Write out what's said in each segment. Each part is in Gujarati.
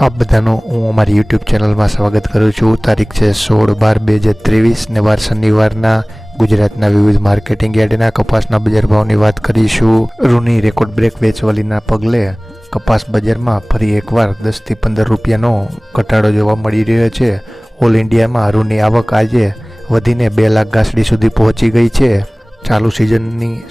આપ બધાનું હું અમારી યુટ્યુબ ચેનલમાં સ્વાગત કરું છું. તારીખ છે સોળ બાર બે હજાર ત્રેવીસ. ને વાર શનિવારના ગુજરાતના વિવિધ માર્કેટિંગ યાર્ડના કપાસના બજાર ભાવની વાત કરીશું. રૂની રેકોર્ડ બ્રેક વેચવાલીના પગલે કપાસ બજારમાં ફરી એકવાર દસથી પંદર રૂપિયાનો ઘટાડો જોવા મળી રહ્યો છે. ઓલ ઇન્ડિયામાં રૂની આવક આજે વધીને બે લાખ ઘાસડી સુધી પહોંચી ગઈ છે. ચાલુ સિઝનની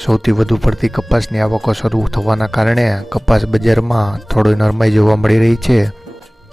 સૌથી વધુ પડતી કપાસની આવકો શરૂ થવાના કારણે કપાસ બજારમાં થોડી નરમાઈ જોવા મળી રહી છે.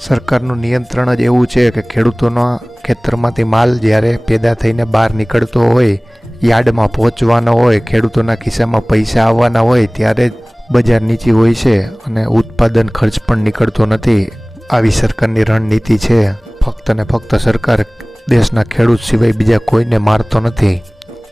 સરકારનું નિયંત્રણ જ એવું છે કે ખેડૂતોના ખેતરમાંથી માલ જ્યારે પેદા થઈને બહાર નીકળતો હોય, યાર્ડમાં પહોંચવાનો હોય, ખેડૂતોના ખિસ્સામાં પૈસા આવવાના હોય, ત્યારે જ બજાર નીચી હોય છે અને ઉત્પાદન ખર્ચ પણ નીકળતો નથી. આવી સરકારની રણનીતિ છે. ફક્ત ને ફક્ત સરકાર દેશના ખેડૂત સિવાય બીજા કોઈને મારતો નથી.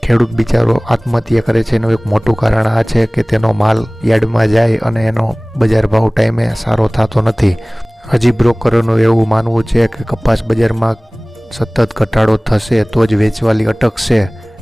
ખેડૂત બિચારો આત્મહત્યા કરે છે એનું એક મોટું કારણ આ છે કે તેનો માલ યાર્ડમાં જાય અને એનો બજાર ભાવ ટાઈમે સારો થતો નથી. હજી બ્રોકરોનું એવું માનવું છે કે કપાસ બજારમાં સતત ઘટાડો થશે તો જ વેચવાલી અટકશે,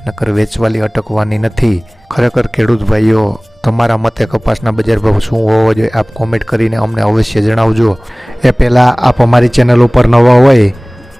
નકર વેચવાલી અટકવાની નથી. ખરેખર ખેડૂત ભાઈઓ, તમારા મતે કપાસના બજાર ભાવ શું હોવો જોઈએ? આપ કોમેન્ટ કરીને અમને અવશ્ય જણાવજો. એ પહેલાં આપ અમારી ચેનલ ઉપર નવા હોય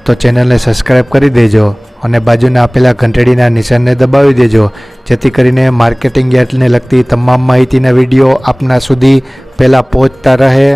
તો ચેનલને સબસ્ક્રાઈબ કરી દેજો અને બાજુના આપેલા ઘંટડીના નિશાનને દબાવી દેજો, જેથી કરીને માર્કેટિંગ યાર્ડને લગતી તમામ માહિતીના વીડિયો આપના સુધી પહેલાં પહોંચતા રહે.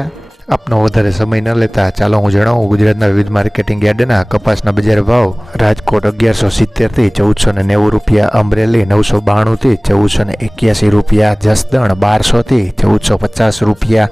આપનો વધારે સમય ન લેતા ચાલો હું જણાવું, ગુજરાતના વિવિધ માર્કેટિંગ યાર્ડના કપાસના બજાર ભાવ. રાજકોટ અગિયારસો સિત્તેરથી ચૌદસો ને નેવું રૂપિયા, અમરેલી નવસો બાણુંથી ચૌદસો ને એક્યાસી રૂપિયા, જસદણ બારસોથી ચૌદસો પચાસ રૂપિયા,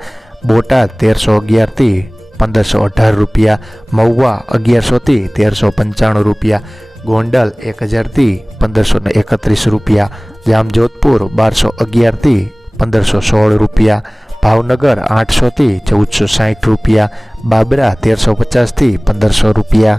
બોટાદ તેરસો અગિયારથી પંદરસો અઢાર રૂપિયા, મહુવા અગિયારસોથી તેરસો પંચાણું રૂપિયા, ગોંડલ એક હજારથી પંદરસો ને એકત્રીસ રૂપિયા, જામજોધપુર બારસો અગિયારથી પંદરસો સોળ રૂપિયા ભાવનગર આઠસોથી ચૌદસો સાઠ રૂપિયા, બાબરા તેરસો પચાસથી પંદરસો રૂપિયા,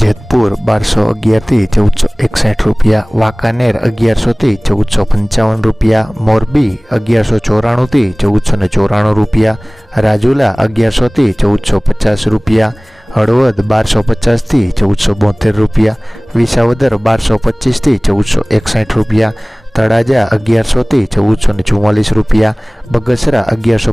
જેતપુર બારસો અગિયારથી ચૌદસો એકસઠ રૂપિયા, વાંકાનેર અગિયારસોથી ચૌદસો પંચાવન રૂપિયા, મોરબી અગિયારસો ચોરાણુંથી ચૌદસો ને ચોરાણું રૂપિયા, રાજુલા અગિયારસોથી ચૌદસો પચાસ રૂપિયા, હળવદ બારસો પચાસથી ચૌદસો બોતેર રૂપિયા, વિસાવદર બારસો પચીસથી ચૌદસો એકસઠ રૂપિયા તળાજા અગિયારસોથી ચૌદસો ને ચુમ્માલીસ રૂપિયા, બગસરા અગિયારસો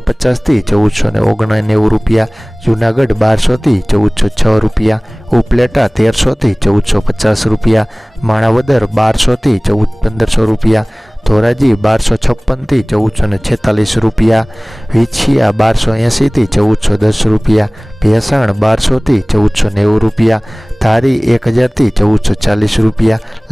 પચાસથી ચૌદસો ને ઓગણનેવું રૂપિયા, જુનાગઢ બારસોથી ચૌદસો છ રૂપિયા, ઉપલેટા તેરસોથી ચૌદસો પચાસ રૂપિયા, માણાવદર બારસોથી ચૌદ પંદરસો રૂપિયા, ધોરાજી બારસો છપ્પનથી ચૌદસો ને છેતાલીસ રૂપિયા, વિછિયા બારસો એંસીથી ચૌદસો દસ રૂપિયા, ભેસાણ બારસોથી ચૌદસો નેવું રૂપિયા ધારી એક હજારથી ચૌદસો ચાલીસ રૂપિયા,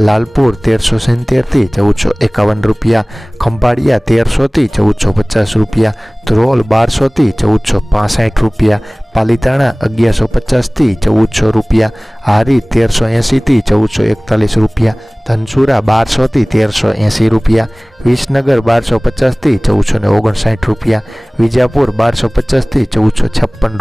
લાલપુર તેરસો સિત્તેરથી ચૌદસો એકાવન રૂપિયા, ખંભાળિયા તેરસોથી ચૌદસો પચાસ રૂપિયા, ધ્રોલ બારસોથી ચૌદસો પાસઠ રૂપિયા, પાલીતાણા અગિયારસો પચાસથી ચૌદસો રૂપિયા, હારી તેરસો એંસીથી ચૌદસો એકતાલીસ રૂપિયા, ધનસુરા બારસોથી તેરસો એંસી રૂપિયા, વિસનગર બારસો પચાસથી ચૌદસો ને ઓગણસાઠ રૂપિયા, વિજાપુર બારસો પચાસથી ચૌદસો છપ્પન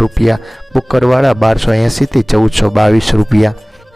રૂપિયા, બુકરવાડા બારસો એંસીથી ચૌદસો બાવીસ રૂપિયા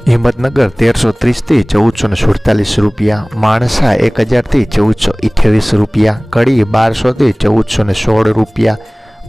હિંમતનગર તેરસો ત્રીસથી ચૌદસો ને સુડતાલીસ રૂપિયા. માણસા એક હજારથી ચૌદસો અઠ્યાવીસ રૂપિયા. કડી બારસોથી ચૌદસો ને સોળ રૂપિયા.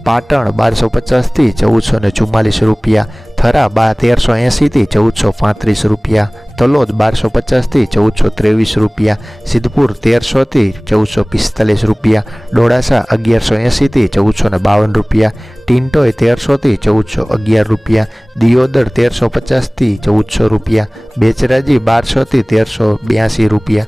પાટણ બારસો પચાસથી ચૌદસો ને ચુમ્માલીસ રૂપિયા. થરા બા તેરસો એંસીથી ચૌદસો પાંત્રીસ રૂપિયા. તલોદ બારસો પચાસથી ચૌદસો ત્રેવીસ રૂપિયા. સિદ્ધપુર તેરસોથી ચૌદસો પિસ્તાલીસ રૂપિયા. ડોળાસા અગિયારસો એંશીથી ચૌદસો ને બાવન રૂપિયા. ટિન્ટોય તેરસોથી ચૌદસો અગિયાર રૂપિયા, દિયોદર તેરસો પચાસથી ચૌદસો રૂપિયા, બેચરાજી બારસોથી તેરસો બ્યાસી રૂપિયા,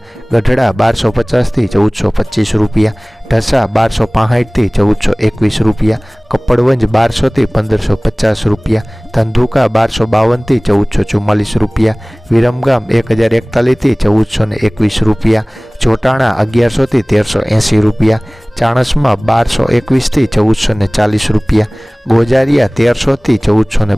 ગઢડા બારસો પચાસથી ચૌદસો પચીસ રૂપિયા, ઢસા બારસો પાંસઠથી ચૌદસો એકવીસ રૂપિયા કપડવંજ બારસોથી પંદરસો પચાસ રૂપિયા, ધંધુકા બારસો બાવનથી ચૌદસો ચુમ્માલીસ રૂપિયા, વિરમગામ એક હજાર એકતાલીસથી ચૌદસો એકવીસ રૂપિયા ચોટાણા અગિયારસોથી તેરસો એંસી રૂપિયા, ચાણસમાં બારસો એકવીસથી ચૌદસો ને ચાલીસ રૂપિયા, ગોજારિયા તેરસોથી ચૌદસો ને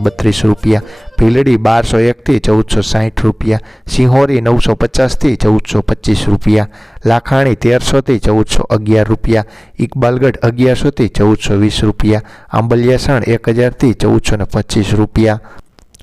બત્રીસ રૂપિયા, ભીલડી બારસો એકથી ચૌદસો સાહીઠ રૂપિયા, સિંહોરી નવસો પચાસથી ચૌદસો પચીસ રૂપિયા, લાખાણી તેરસોથી ચૌદસો અગિયાર રૂપિયા, ઇકબાલગઢ અગિયારસોથી ચૌદસો વીસ રૂપિયા, આંબલિયાસણ એક હજારથી ચૌદસો ને પચીસ રૂપિયા.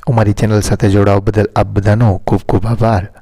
અમારી ચેનલ સાથે જોડાવા બદલ આપ બધાનો ખૂબ ખૂબ આભાર.